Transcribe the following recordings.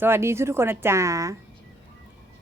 สวัสดีทุกๆคนนะจ๊ะ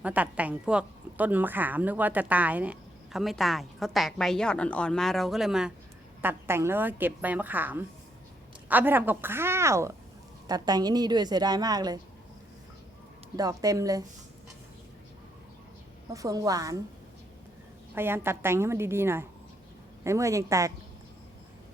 มาตัดแต่งพวกต้นมะขามนึกว่าจะตายเนี่ยเขาไม่ตายเขาแตกใบยอดอ่อนๆมาเราก็เลยมา ตัดแต่งแล้วก็เก็บใบมะขาม เอาไปทำกับข้าว ตัดแต่งอันนี้ด้วยเสียดายมากเลย ดอกเต็มเลยมะเฟืองหวาน พยายามตัดแต่งให้มันดีๆหน่อยในเมื่อยังแตก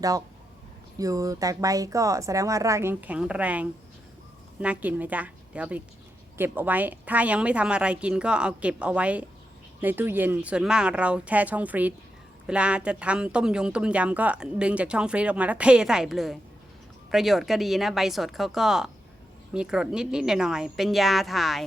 ดอกอยู่แตกใบก็แสดงว่ารากยังแข็งแรง น่ากินไหมจ๊ะ เดี๋ยวไปเก็บเอาไว้ ถ้ายังไม่ทำอะไรกินก็เอาเก็บเอาไว้ในตู้เย็น ส่วนมากเราแช่ช่องฟรีซ เวลาจะทำต้มยงต้มยำก็ดึงจากช่องฟรีซออกมาแล้วเทใส่เลย ประโยชน์ก็ดีนะ ใบสดเขาก็มีกรดนิดๆหน่อยๆเป็นยาถ่าย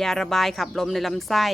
ยาระบายขับลมในลำไส้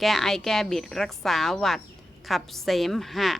แก้ไอแก้บิดรักษาหวัด ขับเสมหะ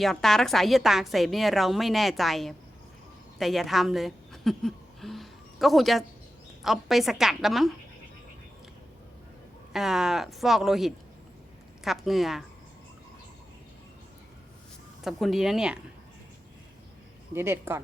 หยอดตารักษาเยื่อตาอักเสบเนี่ยเราไม่แน่ใจ แต่อย่าทำเลย ก็คงจะเอาไปสกัดแล้วมั้งอาฟอกโลหิต ขับเหงื่อสำคุณดีนะเนี่ย เดี๋ยวเด็ดก่อน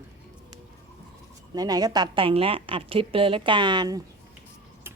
ไหนๆก็ตัดแต่งแล้วอัดคลิปเลยแล้วกัน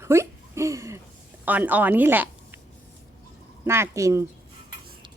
หุยอ่อนๆนี่แหละ น่ากิน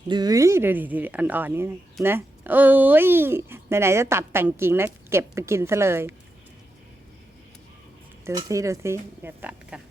ดูดิดูดิดิอ่อนๆนี่นะนะ โอ้ยไหนๆจะตัดแต่งจริงนะ เก็บไปกินซะเลย ดูซิดูซิเดี๋ยวตัดกัน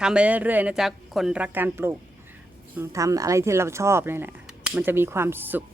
ทำไปเรื่อยๆนะจ๊ะคนรักการปลูกทำอะไรที่เราชอบเลยแหละมันจะมีความสุข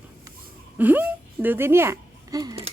ดูสิเนี่ย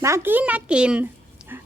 น่ากินน่ากิน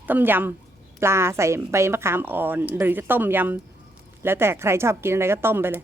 ต้มยำปลาใส่ใบมะขามอ่อน หรือจะต้มยำแล้วแต่ใครชอบกินอะไรก็ต้มไปเลย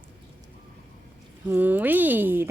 หุย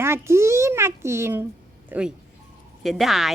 น่ากินน่ากิน อุ้ยเสียดาย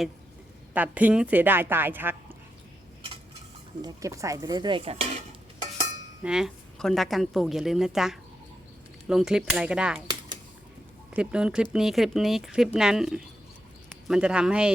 ตัดทิ้งเสียดายตายชักเดี๋ยวเก็บใส่ไปเรื่อยๆกัน นะคนรักการปลูกอย่าลืมนะจ๊ะ ลงคลิปอะไรก็ได้ คลิปนู้นคลิปนี้คลิปนี้คลิปนั้น มันจะทำให้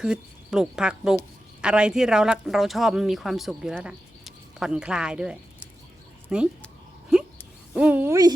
คือปลูกผักปลูกอะไรที่เรารักเราชอบมันมีความสุขอยู่แล้วนะผ่อนคลายด้วย นี่อุ้ย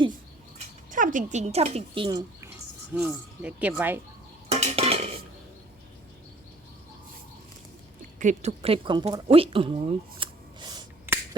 ชอบจริง ๆ ชอบจริงๆนี่เดี๋ยวเก็บไว้ คลิปทุกคลิปของพวกเราอุ้ยโอ้โห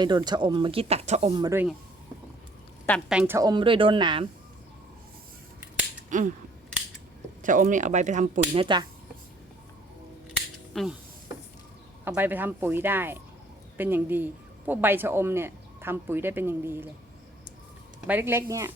ไปโดนชะอมเมื่อกี้ตัดชะอมมาด้วยไงตัดแต่งชะอมด้วยโดนหนามอืมชะอมนี่เอาใบไปทำปุ๋ยนะจ๊ะอืมเอาใบไปทำปุ๋ยได้ เป็นอย่างดี พวกใบชะอมเนี่ยทำปุ๋ยได้เป็นอย่างดีเลย ใบเล็ก ๆ เนี่ย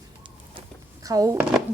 เขา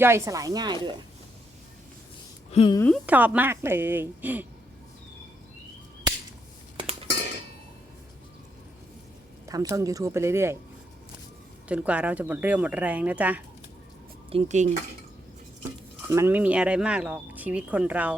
ย่อยสลายง่ายด้วยหืมชอบมากเลย ทำช่อง YouTube ไปเรื่อยๆ จนกว่าเราจะหมดเรี่ยวหมดแรงนะจ๊ะ จริงๆ มันไม่มีอะไรมากหรอกชีวิตคนเรา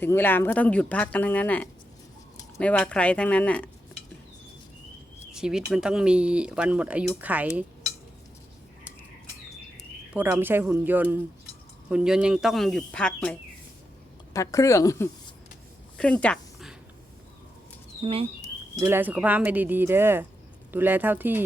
ถึงเวลามันก็ต้องหยุดพักกันทั้งนั้นน่ะ ไม่ว่าใครทั้งนั้นน่ะ ชีวิตมันต้องมีวันหมดอายุไข พวกเราไม่ใช่หุ่นยนต์ หุ่นยนต์ยังต้องหยุดพักเลย พักเครื่อง เครื่องจักรใช่ไหม ดูแลสุขภาพไม่ดีๆ เด้อดูแลเท่าที่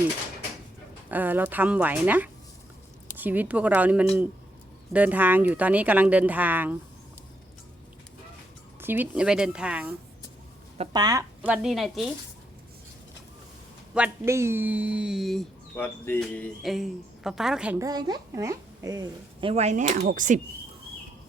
เอ่อเราทำไหวนะ ชีวิตพวกเรานี่มันเดินทางอยู่ตอนนี้กำลังเดินทาง ชีวิตไปเดินทางป๊าป๊าหวัดดีหน่อยจิหวัดดีสวัสดีเออป๊าป๊าเราแข็งแรงนะเห็นไหมเออในวัยเนี้ยหกสิบ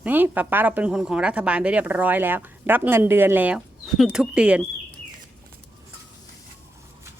นี่ป๊าป๊าเราเป็นคนของรัฐบาลไปเรียบร้อยแล้ว รับเงินเดือนแล้ว ทุกเดือน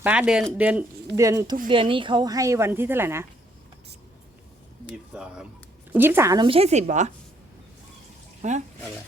ป้าเดือนเดือนเดือนทุกเดือนนี่เขาให้วันที่เท่าไหร่นะยี่สิบสามยี่สิบสามเราไม่ใช่สิบเหรอฮะอะไร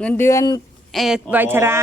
เงินเดือนเอออ๋อวัยชรา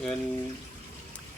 เงิน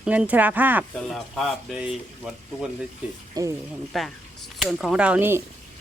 เงินชราภาพสลาภาพได้วันทุกวันที่สิบเออเห็นปะส่วนของเรานี่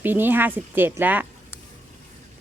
ปีนี้ห้าสิบเจ็ดแล้ว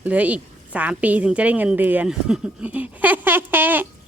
เหลืออีกสามปีถึงจะได้เงินเดือนอุ้ย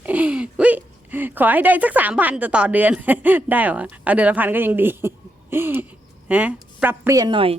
ขอให้ได้สักสามพันต่อต่อเดือน ได้เหรอเอาเดือนละพันก็ยังดีนะปรับเปลี่ยนหน่อย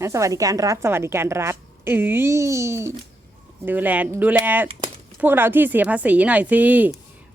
นะสวัสดิการรัฐสวัสดิการรัฐอือดูแลดูแลพวกเราที่เสียภาษีหน่อยสิ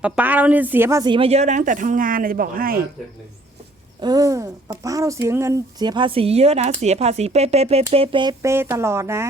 ป้าป้าเราเนี่ยเสียภาษีมาเยอะนะตั้งแต่ทำงานนะจะบอกให้เจ็ดหนึ่งเออป้าป้าเราเสียเงินเสียภาษีเยอะนะ เสียภาษีเป๊ะเป๊ะเป๊ะเป๊ะเป๊ะเป๊ะตลอดนะ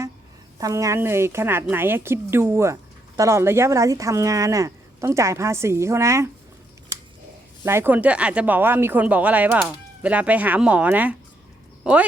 ทำงานเหนื่อยขนาดไหนอะคิดดูอะตลอดระยะเวลาที่ทำงานน่ะ ต้องจ่ายภาษีเขานะ หลายคนจะอาจจะบอกว่ามีคนบอกอะไรเปล่า เวลาไปหาหมอนะ โอ้ย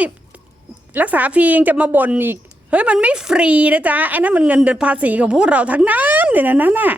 รักษาฟรียังจะมาบ่นอีก เฮ้ยมันไม่ฟรีนะจ๊ะไอ้นั่นมันเงินเดือนภาษีของพวกเราทั้งนั้นเลยนะนั่นน่ะ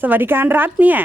สวัสดิการรัฐเนี่ย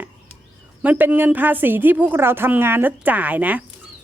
มันเป็นเงินภาษีที่พวกเราทำงานแล้วจ่ายนะ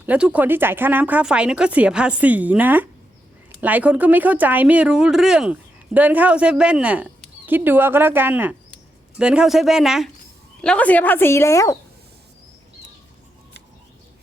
แล้วทุกคนที่จ่ายค่าน้ำค่าไฟนั่นก็เสียภาษีนะ หลายคนก็ไม่เข้าใจไม่รู้เรื่อง เดินเข้าเซเว่นน่ะ คิดดูเอาก็แล้วกันน่ะ เดินเข้าเซเว่นนะ เราก็เสียภาษีแล้ว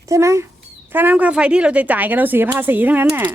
ใช่ไหมค่าน้ำค่าไฟที่เราจะจ่ายกันเราเสียภาษีทั้งนั้นน่ะ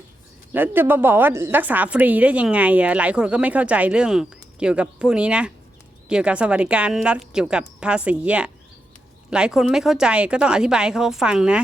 แล้วจะมาบอกว่ารักษาฟรีได้ยังไงอะหลายคนก็ไม่เข้าใจเรื่องเกี่ยวกับพวกนี้นะ เกี่ยวกับสวัสดิการรัฐเกี่ยวกับภาษีอะหลายคนไม่เข้าใจก็ต้องอธิบายให้เขาฟังนะ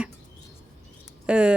เออ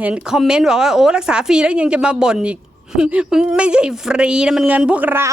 เห็นคอมเมนต์บอกว่าโอ้รักษาฟรีแล้วยังจะมาบ่นอีก มันไม่ใช่ฟรีนะมันเงินพวกเรา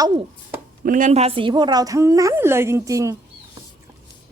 มันเงินภาษีพวกเราทั้งนั้นเลยจริง ๆ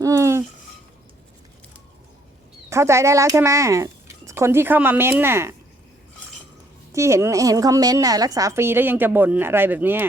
อืม เข้าใจได้แล้วใช่ไหมคนที่เข้ามาเม้นต์น่ะ ที่เห็นเห็นคอมเมนต์น่ะ รักษาฟรีแล้วยังจะบ่นอะไรแบบเนี้ย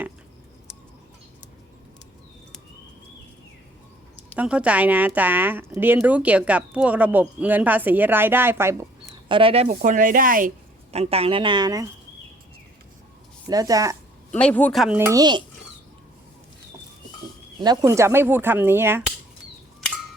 ต้องเข้าใจนะจ๊ะเรียนรู้เกี่ยวกับพวกระบบเงินภาษีรายได้ฝ่ายบุรายได้บุคคลรายได้ต่างๆ นานานะ แล้วจะไม่พูดคำนี้ แล้วคุณจะไม่พูดคำนี้นะ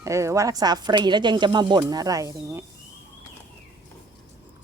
เออว่ารักษาฟรีแล้วยังจะมาบ่นอะไรอย่างเงี้ย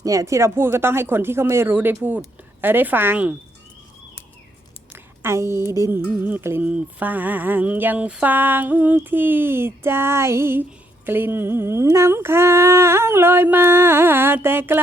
เนี่ยที่เราพูดก็ต้องให้คนที่เขาไม่รู้ได้พูดเออได้ฟัง ไอดินกลิ่นฟางยังฟังที่ใจ กลิ่นน้ำค้างลอยมาแต่ไกล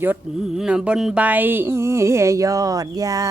หยดบนใบยอดยา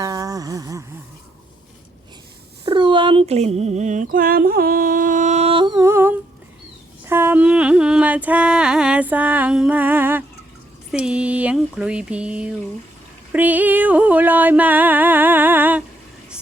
รวมกลิ่นความหอมธรรมชาติสร้างมา เสียงคลุยผิวปริ้วลอยมา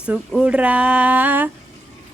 สุขอุรา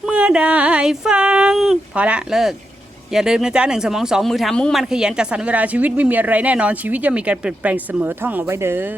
เมื่อได้ฟัง พอละเลิก อย่าลืมนะจ๊ะหนึ่งสมองสองมือทำมุ่งมันขยันจัดสรรเวลาชีวิตไม่มีอะไรแน่นอนชีวิตจะมีการเปลี่ยนแปลงเสมอท่องเอาไว้เด้อ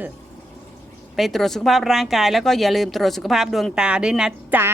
ไปตรวจสุขภาพร่างกาย แล้วก็อย่าลืมตรวจสุขภาพดวงตาด้วยนะจ๊ะ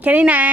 แค่นี้นะ